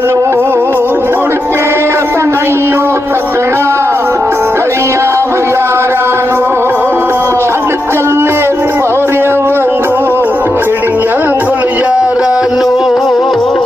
ਨੂੰ ਮੁੜ ਕੇ ਅਸਨਈਓ ਤੱਕਣਾ ਗਲੀਆਂ ਬਾਜ਼ਾਰਾਂ ਨੂੰ। ਛੱਡ ਚੱਲੇ ਪੌਰਿਆਂ ਵਾਂਗੂ, ਖਿੜੀਆਂ ਗੁਲਜ਼ਾਰਾਂ ਨੂੰ।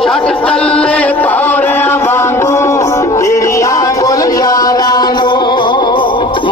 ਛੱਡ ਚੱਲੇ ਪੌਰਿਆਂ ਵਾਂਗੂ, ਖਿੜੀਆਂ ਗੁਲਜ਼ਾਰਾਂ ਨੂੰ।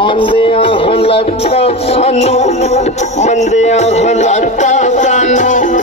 ਮੰਦਿਆਂ ਹਾਲਾਤਾਂ ਸਾਨੂੰ ਮੰਦਿਆਂ ਹਾਲਾਤਾਂ ਸਾਨੂੰ।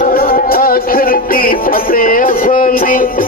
ਆਖਰ ਦੀ ਫਤਿਹ ਅਸਾਂਦੀ ਕਰਿਓ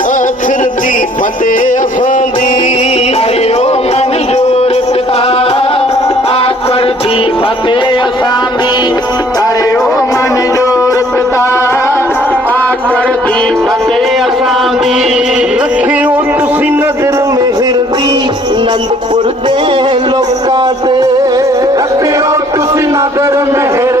ਤੁਸੀਂ ਨਜ਼ਰ ਮਿਹਰ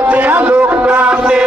ਦੇ ਲੋਕਾਂ ਤੇ।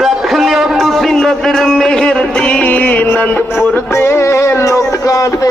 ਰੱਖ ਲਿਓ ਤੁਸੀਂ ਨਜ਼ਰ ਮਿਹਰ ਦੀ ਆਨੰਦਪੁਰ ਦੇ ਲੋਕਾਂ ਤੇ।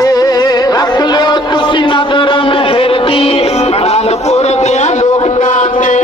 ਰੱਖ ਲਿਓ ਤੁਸੀਂ ਨਜ਼ਰ ਮਿਹਰ ਦੀ ਆਨੰਦਪੁਰ ਦੇ ਲੋਕਾਂ ਤੇ।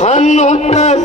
ਸਾਨੂੰ ਤਾਂ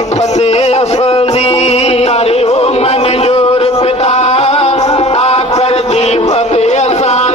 ਫਤਿਹ ਅਸਾਂ ਕਰਿਓ ਮਨਜ਼ੂਰ ਪਿਤਾ, ਆਖਰ ਦੀ ਫਤਿਹ ਅਸਾਂ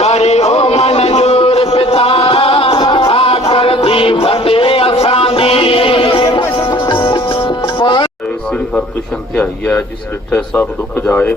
ਕਰਿਓ ਮਨਜ਼ੂਰ ਪਿਤਾ, ਆਖਰ ਦੀ ਫਤਿਹ ਅਸਾਂ ਸ੍ਰੀ ਹਰਕ੍ਰਿਸ਼ਨ ਧਿਆਈ ਹੈ, ਜਿਸ ਰਿਠੇ ਸਭ ਦੁੱਖ ਜਾਏ।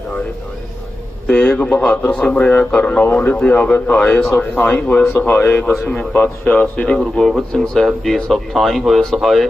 ਤੇਗ ਬਹਾਦਰ ਸਿਮਰਿਆ ਕਰਨੋ ਨਿਧ ਆਵੇ ਧਾਏ, ਸਭ ਥਾਈ ਹੋਏ ਸਹਾਏ। ਦਸਵੇਂ ਪਾਤਸ਼ਾਹ ਸ੍ਰੀ ਗੁਰੂ ਗੋਬਿੰਦ ਸਿੰਘ ਸਾਹਿਬ ਜੀ ਸਭ ਥਾਈ ਹੋਏ ਸਹਾਏ।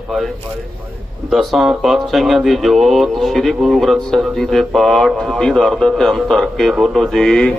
ਦਸਾਂ ਪਾਤਸ਼ਾਹੀਆਂ ਦੀ ਜੋਤ ਸ੍ਰੀ ਗੁਰੂ ਗ੍ਰੰਥ ਸਾਹਿਬ ਜੀ ਦੇ ਪਾਠ ਦੀ ਦਰ ਦਾ ਧਿਆਨ ਧਰ ਕੇ ਬੋਲੋ ਜੀ।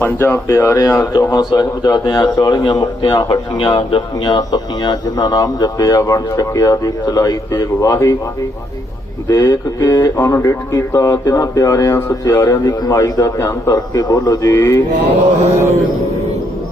ਪੰਜਾਂ ਪਿਆਰਿਆਂ, ਚੌਹਾਂ ਸਾਹਿਬਜ਼ਾਦਿਆਂ ਚੌਲੀਆਂ ਮੁਕਤਿਆਂ ਹੱਟੀਆਂ ਜਪੀਆਂ ਤਪੀਆਂ ਜਿਨ੍ਹਾਂ ਨਾਮ ਜਪਿਆ, ਵੰਡ ਛਕਿਆ ਦੀ ਚਲਾਈ, ਤੇਗ ਵਾਹੀ। ਦੇਖ ਕੇ ਅਨਡਿਟ ਕੀਤਾ, ਤਿਨਾਂ ਪਿਆਰਿਆਂ, ਸਚਿਆਰਿਆਂ ਦੀ ਕਮਾਈ ਦਾ ਧਿਆਨ ਧਰ ਕੇ ਬੋਲੋ ਜੀ।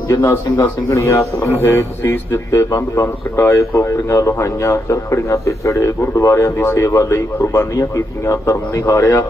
ਜਿਨ੍ਹਾਂ ਸਿੰਘਾਂ ਸਿੰਘਣੀਆਂ ਹੇਤ ਸੀਸ ਦਿੱਤੇ ਬੰਦ ਬੰਦ ਕਟਾਏ ਖੋਪਰੀਆਂ ਲੋਹਾਈਆਂ ਚਰਖੜੀਆਂ ਤੇ ਚੜੇ ਗੁਰਦੁਆਰਿਆਂ ਦੀ ਸੇਵਾ ਲਈ ਕੁਰਬਾਨੀਆਂ ਕੀਤੀਆਂ ਧਰਮ ਨਿਹਾਰਿਆ।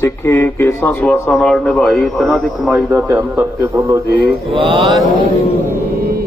ਸਿੱਖੀ ਕੇਸਾਂ ਸਵਾਸਾਂ ਨਾਲ ਨਿਭਾਈ ਤਿਨਾਂ ਦੀ ਕਮਾਈ ਦਾ ਧਿਆਨ ਧਰ ਕੇ ਬੋਲੋ ਜੀ।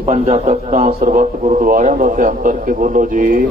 ਪੰਜਾਂ ਤਖਤਾਂ ਸਰਬੱਤ ਗੁਰਦੁਆਰਿਆਂ ਦਾ ਧਿਆਨ ਧਰ ਕੇ ਬੋਲੋ ਜੀ।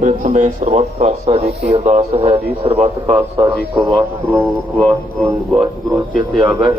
ਪ੍ਰਥਮੇ ਸਰਬੱਤ ਖਾਲਸਾ ਜੀ ਕੀ ਅਰਦਾਸ ਹੈ ਜੀ ਸਰਬੱਤ ਖਾਲਸਾ ਜੀ ਕੋ ਵਾਹਿਗੁਰੂ ਵਾਹਿਗੁਰੂ ਵਾਹਿਗੁਰੂ ਚਿਤ ਆਵੇ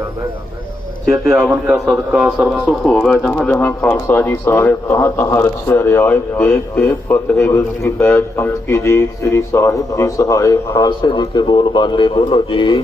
ਚਿਤ ਆਵਨ ਕਾ ਸਦਕਾ, ਸਰਬ ਸੁਖ ਹੋਗਾ ਜਹਾਂ ਜਹਾਂ ਖਾਲਸਾ ਜੀ ਸਾਹਿਬ, ਤਹਾਂ ਤਹਾਂ ਰਛਿਆ ਰਿਆਇਤ ਦੇਖ ਤੇ ਫਤਿਹ ਵਿਲ ਕੀ ਬੈਜ ਪੰਥ ਕੀ ਜੀਤ, ਸ੍ਰੀ ਸਾਹਿਬ ਜੀ ਸਹਾਏ, ਖਾਲਸੇ ਜੀ ਕੇ ਬੋਲ ਬਾਲੇ ਬੋਲੋ ਜੀ।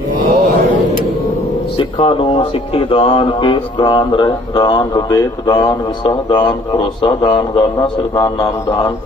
ਸਿੱਖਾਂ ਨੂੰ ਸਿੱਖੀ ਦਾਨ, ਕੇਸ ਦਾਨ ਰਹਿ ਦਾਨ, ਵਿਵੇਕ ਦਾਨ, ਵਿਸਾਹ ਦਾਨ, ਭਰੋਸਾ ਦਾਨ, ਦਾਨਾ ਸਰਦਾਨ ਨਾਮ ਦਾਨ।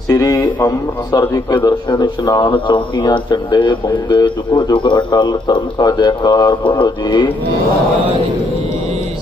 ਸ੍ਰੀ ਅੰਮ੍ਰਿਤਸਰ ਜੀ ਕੇ ਦਰਸ਼ਨ ਇਸ਼ਨਾਨ ਚੌਕੀਆਂ, ਝੰਡੇ, ਬੁੰਗੇ, ਜੁਗੋ ਜੁਗ ਅਟਲ, ਧਰਮ ਕਾ ਜੈਕਾਰ, ਬੋਲੋ ਜੀ।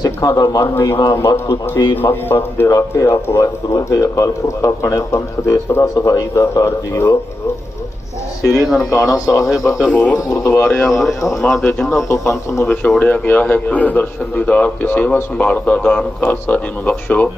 ਸਿੱਖਾਂ ਦਾ ਮਨ ਨੀਵਾ, ਮਤ ਉੱਚੀ ਮਤ ਪੱਤ ਦੇ ਰਾਖੇ ਆਪ ਵਾਹਿਗੁਰੂ, ਹੈ ਅਕਾਲ ਪੁਰਖ ਆਪਣੇ ਪੰਥ ਦੇ ਸਦਾ ਸਹਾਈ ਦਾ ਕਾਰ ਜੀਓ। ਸ੍ਰੀ ਨਨਕਾਣਾ ਸਾਹਿਬ ਅਤੇ ਹੋਰ ਗੁਰਦੁਆਰਿਆਂ ਮੁਰਧਾਮਾਂ ਦੇ ਜਿਨ੍ਹਾਂ ਤੋਂ ਪੰਥ ਨੂੰ ਵਿਛੋੜਿਆ ਗਿਆ ਹੈ ਖੁੱਲੇ ਦਰਸ਼ਨ ਦੀਦਾਰ ਤੇ ਸੇਵਾ ਸੰਭਾਲ ਦਾ ਦਾਨ, ਖਾਲਸਾ ਜੀ ਨੂੰ ਬਖਸ਼ੋ।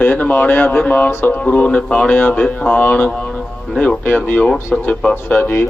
ਹੈ ਨਿਮਾਣਿਆਂ ਦੇ ਮਾਣ ਸਤਿਗੁਰੂ ਨਿਤਾਣਿਆਂ ਦੇ ਥਾਣ ਨਿਉਟਿਆਂ ਦੀ ਓਟ ਸੱਚੇ ਪਾਤਸ਼ਾਹ ਜੀ।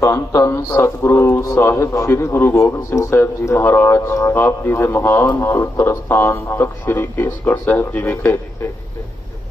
ਧੰਨ ਧੰਨ ਸਤਿਗੁਰੂ ਸਾਹਿਬ, ਸ੍ਰੀ ਗੁਰੂ ਗੋਬਿੰਦ ਸਿੰਘ ਸਾਹਿਬ ਜੀ ਮਹਾਰਾਜ, ਆਪ ਜੀ ਦੇ ਮਹਾਨ ਪਵਿੱਤਰ ਸਥਾਨ ਤਖਤ ਸ੍ਰੀ ਕੇਸਗੜ੍ਹ ਸਾਹਿਬ ਜੀ ਵਿਖੇ।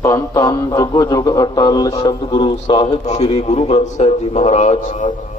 ਧੰਨ ਧੰਨ, ਜੁਗੋ ਜੁਗ ਅਟਲ ਸ਼ਬਦ ਗੁਰੂ ਸਾਹਿਬ, ਸ੍ਰੀ ਗੁਰੂ ਗ੍ਰੰਥ ਸਾਹਿਬ ਜੀ ਮਹਾਰਾਜ।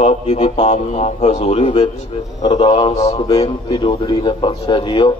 ਆਪ ਜੀ ਦੀ ਪਾਵਨ ਹਜ਼ੂਰੀ ਵਿੱਚ ਅਰਦਾਸ, ਬੇਨਤੀ, ਜੋਦੜੀ ਹੈ ਪਾਤਸ਼ਾਹ ਜੀਓ।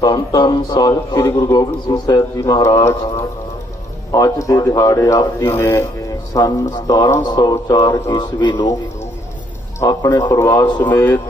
ਧੰਨ ਧੰਨ ਸਾਹਿਬ ਸ੍ਰੀ ਗੁਰੂ ਗੋਬਿੰਦ ਸਿੰਘ ਸਾਹਿਬ ਜੀ ਮਹਾਰਾਜ। ਅੱਜ ਦੇ ਦਿਹਾੜੇ ਆਪ ਜੀ ਨੇ ਸਨ 1704 ਈਸਵੀ ਨੂੰ ਆਪਣੇ ਪਰਿਵਾਰ ਸਮੇਤ,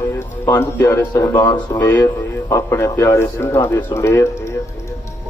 ਪੰਜ ਪਿਆਰੇ ਸਹਿਬਾਨ ਸਮੇਤ, ਆਪਣੇ ਪਿਆਰੇ ਸਿੰਘਾਂ ਦੇ ਸਮੇਤ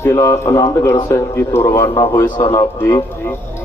ਕਿਲਾ ਆਨੰਦਗੜ੍ਹ ਸਾਹਿਬ ਜੀ ਤੋਂ ਰਵਾਨਾ ਹੋਏ ਸਨ ਆਪ ਜੀ।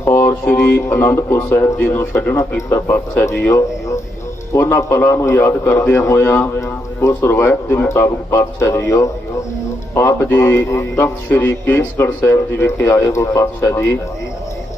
ਔਰ ਸ੍ਰੀ ਆਨੰਦਪੁਰ ਸਾਹਿਬ ਜੀ ਨੂੰ ਛੱਡਣਾ ਕੀਤਾ ਪਾਤਸ਼ਾਹ ਜੀਓ। ਉਹਨਾਂ ਪਲਾਂ ਨੂੰ ਯਾਦ ਕਰਦਿਆਂ ਹੋਇਆਂ ਉਸ ਰਵਾਇਤ ਦੇ ਮੁਤਾਬਕ ਪਾਤਸ਼ਾਹ ਜੀਓ। ਆਪ ਜੀ ਤਖਤ ਸ੍ਰੀ ਕੇਸਗੜ ਸਾਹਿਬ ਜੀ ਵਿਖੇ ਆਏ ਹੋ ਪਾਤਸ਼ਾਹ ਜੀ।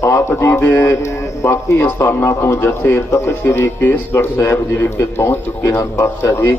ਆਪ ਜੀ ਦੇ ਬਾਕੀ ਸਥਾਨਾਂ ਤੋਂ ਜਥੇ ਤਖਤ ਸ੍ਰੀ ਕੇਸਗੜ ਸਾਹਿਬ ਜੀ ਵਿਖੇ ਪਹੁੰਚ ਚੁੱਕੇ ਹਨ ਪਾਤਸ਼ਾਹ ਜੀ।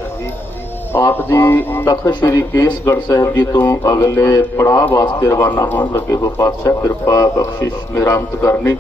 ਆਪ ਜੀ ਤਖਤ ਸ੍ਰੀ ਕੇਸਗੜ੍ਹ ਸਾਹਿਬ ਜੀ ਤੋਂ ਅਗਲੇ ਪੜਾਅ ਵਾਸਤੇ ਰਵਾਨਾ ਹੋਣ ਲੱਗੇ ਹੋ ਪਾਤਸ਼ਾਹ, ਕਿਰਪਾ ਬਖਸ਼ਿਸ਼ ਮਿਹਰਮਤ ਕਰਨੀ।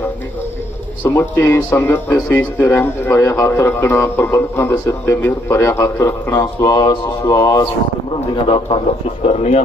ਸਮੁੱਚੀ ਸੰਗਤ ਦੇ ਸੀਸ ਤੇ ਰਹਿਮਤ ਭਰਿਆ ਹੱਥ ਰੱਖਣਾ, ਪ੍ਰਬੰਧਕਾਂ ਦੇ ਸਿਰ ਤੇ ਮਿਹਰ ਭਰਿਆ ਹੱਥ ਰੱਖਣਾ, ਸਵਾਸ ਸਵਾਸ, ਸਿਮਰਨ ਦੀਆਂ ਦਾਤਾਂ ਬਖਸ਼ਿਸ਼ ਕਰਨੀਆਂ।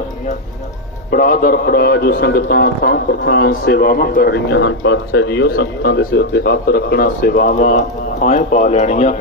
ਪੜਾ ਦਰ ਪੜਾ ਜੋ ਸੰਗਤਾਂ ਥਾਂ ਪ੍ਰਥਾਂ ਸੇਵਾਵਾਂ ਕਰ ਰਹੀਆਂ ਹਨ, ਪਾਤਸ਼ਾਹ ਜੀ, ਉਹ ਸੰਗਤਾਂ ਦੇ ਸਿਰ ਤੇ ਹੱਥ ਰੱਖਣਾ, ਸੇਵਾਵਾਂ ਥਾਂ ਪਾ ਲੈਣੀਆਂ।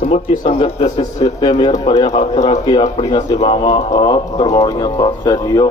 ਸਮੁੱਚੀ ਸੰਗਤ ਦੇ ਸਿਰ ਤੇ ਮਿਹਰ ਭਰਿਆ ਹੱਥ ਰੱਖ ਕੇ ਆਪਣੀਆਂ ਸੇਵਾਵਾਂ ਆਪ ਕਰਵਾਉਣੀਆਂ ਪਾਤਸ਼ਾਹ ਜੀਓ।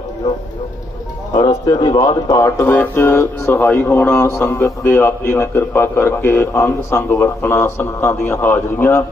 ਰਸਤੇ ਦੀ ਬਾਦ ਘਾਟ ਵਿੱਚ ਸਹਾਈ ਹੋਣਾ, ਸੰਗਤ ਦੇ ਆਪ ਜੀ ਨੇ ਕਿਰਪਾ ਕਰਕੇ ਅੰਗ ਸੰਗ ਵਰਤਣਾ, ਸੰਗਤਾਂ ਦੀਆਂ ਹਾਜ਼ਰੀਆਂ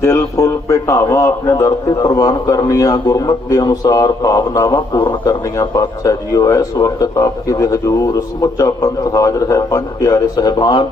ਦਿਲ ਫੁੱਲ, ਭੇਟਾਵਾਂ ਆਪਣੇ ਦਰ ਤੇ ਪ੍ਰਵਾਨ ਕਰਨੀਆਂ, ਗੁਰਮਤ ਦੇ ਅਨੁਸਾਰ ਭਾਵਨਾਵਾਂ ਪੂਰਨ ਕਰਨੀਆਂ ਪਾਤਸ਼ਾਹ ਜੀਓ। ਇਸ ਵਕਤ ਆਪ ਜੀ ਦੇ ਹਜੂਰ ਸਮੁੱਚਾ ਪੰਥ ਹਾਜ਼ਰ ਹੈ ਪੰਜ ਪਿਆਰੇ ਸਹਿਬਾਨ।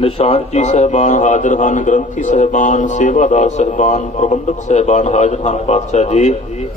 ਨਿਸ਼ਾਨ ਜੀ ਸਹਿਬਾਨ ਹਾਜ਼ਰ ਹਨ ਗ੍ਰੰਥੀ ਸਹਿਬਾਨ ਸੇਵਾਦਾਰ ਸਹਿਬਾਨ ਪ੍ਰਬੰਧਕ ਸਹਿਬਾਨ ਹਾਜ਼ਰ ਹਨ ਪਾਤਸ਼ਾਹ ਜੀ।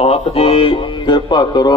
ਆਪ ਜੀ ਕਿਰਪਾ ਕਰੋ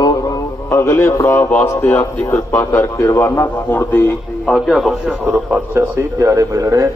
ਅਗਲੇ ਪੜਾਅ ਵਾਸਤੇ ਆਪ ਜੀ ਕਿਰਪਾ ਕਰਕੇ ਰਵਾਨਾ ਹੋਣ ਦੀ ਆਗਿਆ ਬਖਸ਼ਿਸ਼ ਕਰੋ ਪਾਤਸ਼ਾਹ ਸੇ ਪਿਆਰੇ ਮਿਲਣੇ।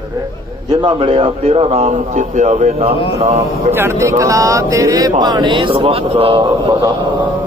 ਜਿਨ੍ਹਾਂ ਮਿਲਿਆ ਤੇਰਾ ਨਾਮ ਚਿਤ ਆਵੇ ਨਾਨਕ ਨਾਮ ਚੜ੍ਹਦੀ ਕਲਾ ਤੇਰੇ ਭਾਣੇ ਸਰਬੱਤ ਦਾ ਪਤਾ।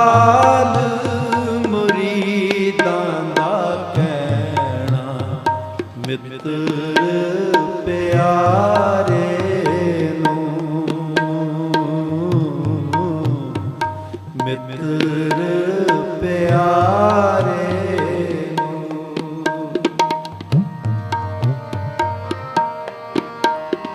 ਹਾਲ ਮੁਰੀਦਾਂ ਦਾ ਕਹਿਣਾ ਮਿੱਤਰ ਪਿਆਰੇ ਨੂੰ ਮਿੱਤਰ ਪਿਆਰੇ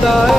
the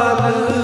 ਹਾਲ